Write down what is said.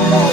Bye.